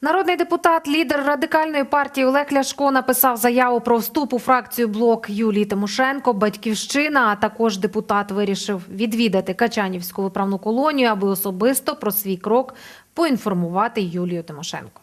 Народний депутат, лідер радикальної партії Олег Ляшко написав заяву про вступ у фракцію блок Юлії Тимошенко. Батьківщина, а також депутат вирішив відвідати Качанівську виправну колонію, аби особисто про свій крок поінформувати Юлію Тимошенко.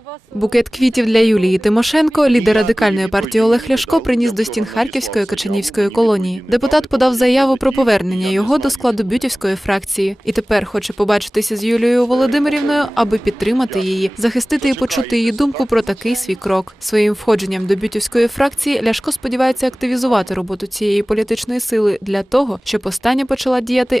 Букет квітів для Юлії Тимошенко, лідер радикальної партії Олег Ляшко, приніс до стін Харківської Качанівської колонії. Депутат подав заяву про повернення його до складу бютівської фракції і тепер хоче побачитися з Юлією Володимирівною, аби підтримати її, захистити і почути її думку про такий свій крок. Своїм входженням до бютівської фракції Ляшко сподівається активізувати роботу цієї політичної сили для того, щоб остання почала діяти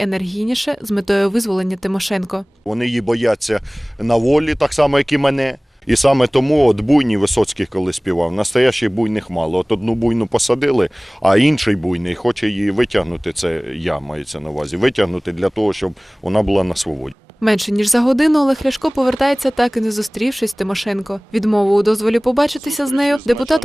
енергійніше з метою визволення Тимошенко. Вони її бояться на волі, так само, як і мене. І саме тому от буйні Висоцький, коли співав, настоящих буйних мало. От одну буйну посадили, а інший буйний хоче її витягнути. Це я мається на увазі. Витягнути для того, щоб вона була на свободі. Менше ніж за годину Олег Ляшко повертається, так і не зустрівшись Тимошенко. Відмову у дозволі побачитися з нею депутат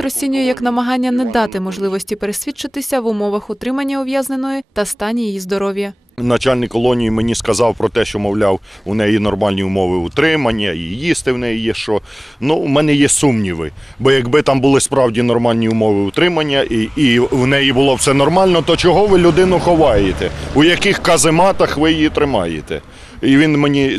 розцінює як намагання не дати можливості пересвідчитися в умовах утримання ув'язненої та стані її здоров'я. Начальник колонії мені сказав про те, що, мовляв, у неї нормальні умови утримання, і їсти в неї є що. Ну, у мене є сумніви. Бо якби там були справді нормальні умови утримання, і, і в неї було все нормально, то чого ви людину ховаєте? У яких казематах ви її тримаєте? І він мені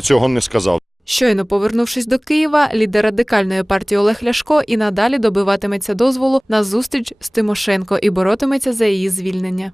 цього не сказав. Щойно повернувшись до Києва, лідер радикальної партії Олег Ляшко і надалі добиватиметься дозволу на зустріч з Тимошенко і боротиметься за її звільнення.